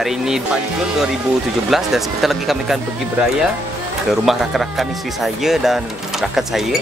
Hari ini 4 Jun 2017 dan sebentar lagi kami akan pergi beraya ke rumah rakan-rakan isteri saya dan rakan saya.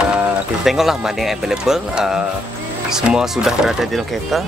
Uh, kita tengoklah mana yang available. Uh, semua sudah berada di dalam kereta.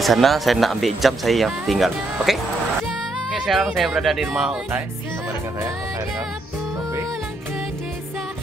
Di sana saya nak ambil jam saya yang tinggal. Okey? Okey, sekarang saya berada di rumah Otai bersama dengan saya, Otai dengan Sofi.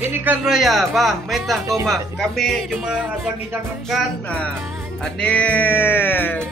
Ini kan raya, bah, metah toma. Kami cuma asal ngidangkan. Nah, ini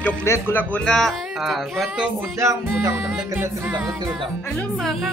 coklat gula-gula. Ah, lepas tu udang, udang, udang, udang, kena udang, kena udang. Alam ba ka?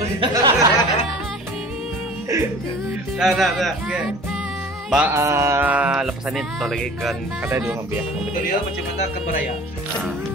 Dah, dah, dah. Okay. Ba, uh, lepas ini tu lagi kan kadang dua ngambil. Betul dia macam mana ke beraya?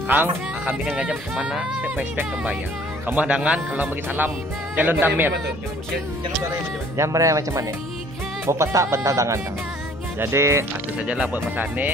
Kang, kami kan ngajak macam mana step by step kembali. Kamu dengan kalau bagi salam jalan damai. Jangan beraya macam mana? Jangan mereka macam mana? Mau petak pentang tangan kang. Jadi, itu sajalah buat masa ni.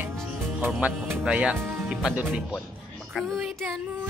Hormat budaya tipan dulu telefon. Makan dulu.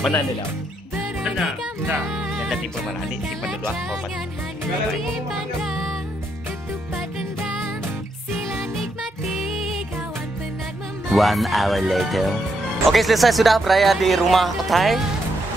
Mana ni dah? Benar. Benar. Yang tadi pun mana ni tipan dulu ah hormat. One hour later. Okey, selesai sudah beraya di rumah Otai.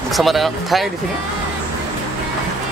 Bersama dengan Otai di sini.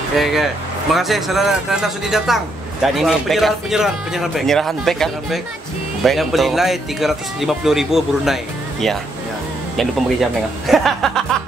Okay, okay. Terima kasih saudara kerana sudah datang. Dan ini Wah, beg, penyerahan, ah. penyerahan, penyerahan beg. Penyerahan beg kan? Penyerahan beg. Beg Yang untuk- bernilai 350,000 Brunei. Ya. Ya. Jangan lupa bagi jamnya kan.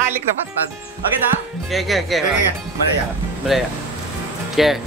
Alik kedapatan. Okey dah. Okay, okay, okay. Mana ya? Beraya. Okay.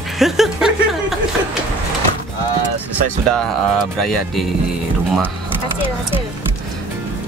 Uh, selesai sudah uh, beraya di rumah Hasil, hasil.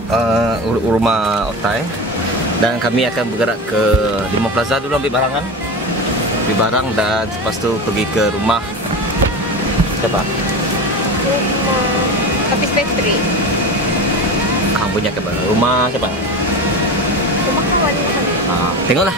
uh, ur- rumah Otai dan kami akan bergerak ke Lima Plaza dulu ambil barangan ambil barang dan lepas tu pergi ke rumah siapa? Rumah. Habis bateri. Kang punya ke mana? Rumah siapa? Rumah kawan ni kan. Uh, tengoklah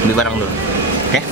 ambil barang dulu okay?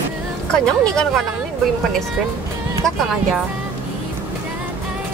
Kenyang ni kadang-kadang ni bagi makan es krim. Kakang aja.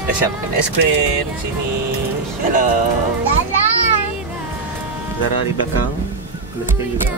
Eh, siapa makan es krim sini hello Zara di belakang krim juga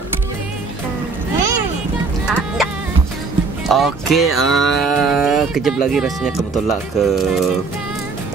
Ah, ya. Okey, uh, kejap lagi rasanya kamu tolak ke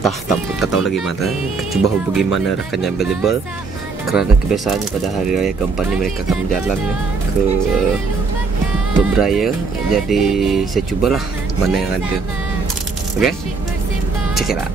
tak tak tak tahu lagi mana. Cuba hubungi mana rakan yang available. Kerana kebiasaannya pada hari raya keempat ni mereka akan berjalan ya, ke untuk beraya. Jadi saya cubalah mana yang ada. Okey? Check it out.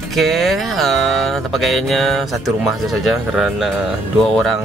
Okey, uh, gayanya satu rumah tu saja kerana dua orang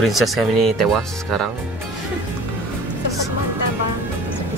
princess kami ni tewas sekarang.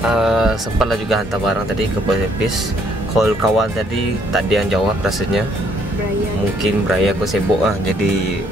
Uh, sempatlah juga hantar barang tadi ke Post Call kawan tadi tak ada yang jawab rasanya. Beraya. Mungkin beraya aku sibuk lah jadi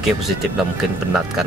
fikir positif lah mungkin penat kan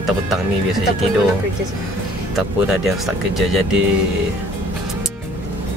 petang-petang ni biasanya Ataupun tidur. ataupun ada yang start kerja jadi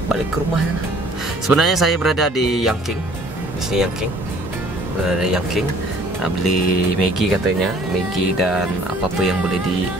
balik ke rumah lah. Sebenarnya saya berada di Yang King. Di sini Yang King. Berada di Yang King. Nak beli Maggi katanya. Maggi dan apa-apa yang boleh di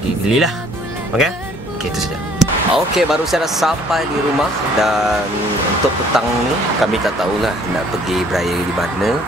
dibelilah. Okey okey itu saja Okey, baru saya dah sampai di rumah dan untuk petang ni kami tak tahulah nak pergi beraya di mana.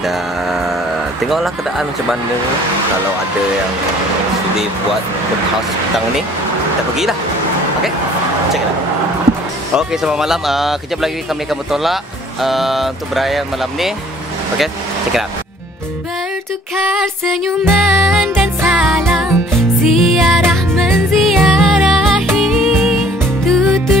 Dan tengoklah keadaan macam mana kalau ada yang sudi buat open house petang ni, kita pergilah. Okey? Check it out. Okey, selamat malam. Uh, kejap lagi kami akan bertolak uh, untuk beraya malam ni. Okey? Check it out. Bertukar senyuman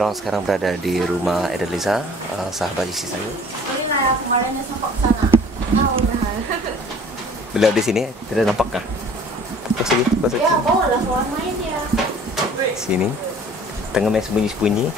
Orang sekarang berada di rumah Edelisa, uh, sahabat isteri saya. Boleh lah kemarinnya sampai sana. Dah. Beliau di sini, tidak nampak kah? Pas lagi, pas lagi. Ya, bawa lah kawan main dia. Sini. Tengah main sembunyi-sembunyi.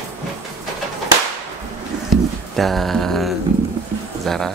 Dan Zara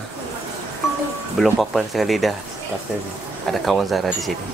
belum apa-apa sekali dah. Kata ada kawan Zara di sini.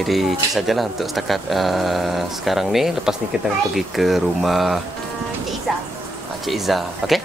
Jadi itu sajalah untuk setakat uh, sekarang ni. Lepas ni kita akan pergi ke rumah Cik Iza. uh, Cik Iza. Okey?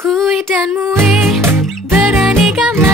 Kui dan mui beraneka macam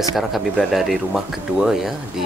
Oke, sekarang kami berada di rumah kedua ya di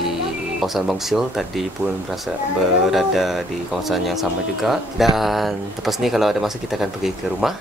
kawasan Bangsil. Tadi pun berasa berada di kawasan yang sama juga. Dan lepas ni kalau ada masa kita akan pergi ke rumah.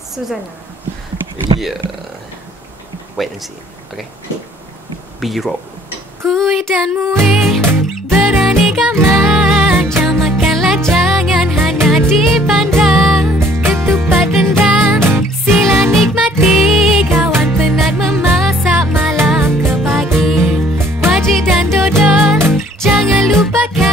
Suzana. Iya. Wait and see. Okay. B-roll. Kuih dan muih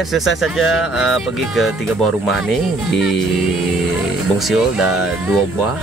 selesai saja uh, pergi ke tiga buah rumah ni di Bongsiol dan dua buah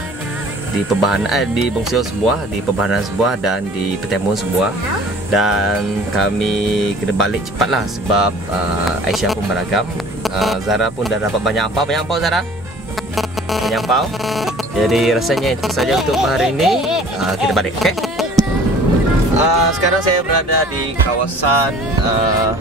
di Perbahanan eh, di Bongsiol sebuah, di Perbahanan sebuah dan di Petemun sebuah. Dan kami kena balik cepatlah sebab uh, Aisyah pun beragam. Uh, Zara pun dah dapat banyak apa? Banyak apa Zara? Banyak apa? Jadi rasanya itu saja untuk hari ini. Uh, kita balik, okey? Uh, sekarang saya berada di kawasan uh,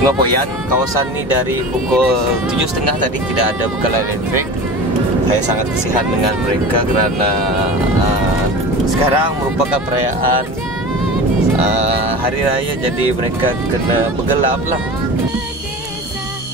Sungai Poyan. Kawasan ni dari pukul 7.30 tadi tidak ada bekalan elektrik. Saya sangat kasihan dengan mereka kerana uh, sekarang merupakan perayaan uh, hari raya jadi mereka kena bergelap lah.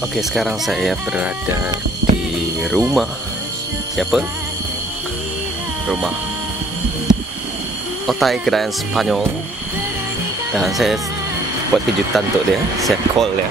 Okey, sekarang saya berada di rumah siapa? Rumah Otai Kedaian Spanyol Dan saya buat kejutan untuk dia Saya call dia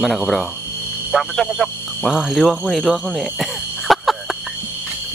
Mana kau bro? Bang, masuk, masuk. Wah, luar aku ni, luar aku ni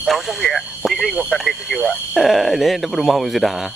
Bang, masuk ya. Di sini kau kan itu juga. Eh, Ni dapat rumah pun sudah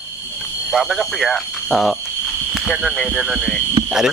Bang, masuk ya. oh. Dia ni, dia ni. Ada?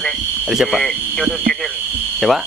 Ada siapa? Si Judin, Judin. Coba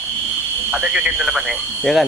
Ada Judin dalam ni. Ya kan?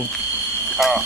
Oh.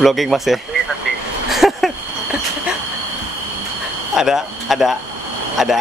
Vlogging masih Ini nanti. Ada, ada, ada.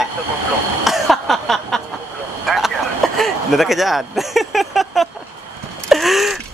Aja. Nada kerjaan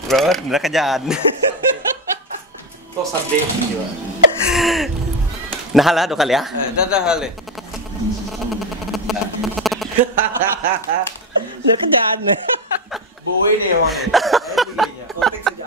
Bro, nada kerjaan Kau sadde juga. Nah lah dua kali ya Eh, dah dah hal ni. Nada kerjaan Boy ni orang ni. Lain diganya. Konteks saja.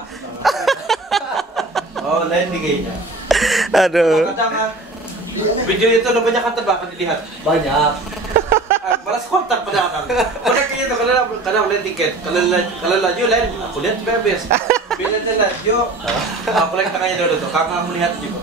Oh, lain diganya. Aduh Kadang ah, video itu ada banyak kan tebak kan dilihat. Banyak. Ah, Balas kontak pada akang. Pada kaya itu kalau kalau lain tiket, kalau la- kalau laju lain aku lihat juga habis. Bila dia laju, aku lagi tangannya dulu tuh. Kakak melihat juga.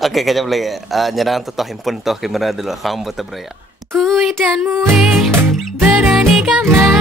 Okey, kejap lagi uh, Nyerang tu toh handphone toh kamera dulu Kamu buat beraya Kuih dan muih Beranikah macam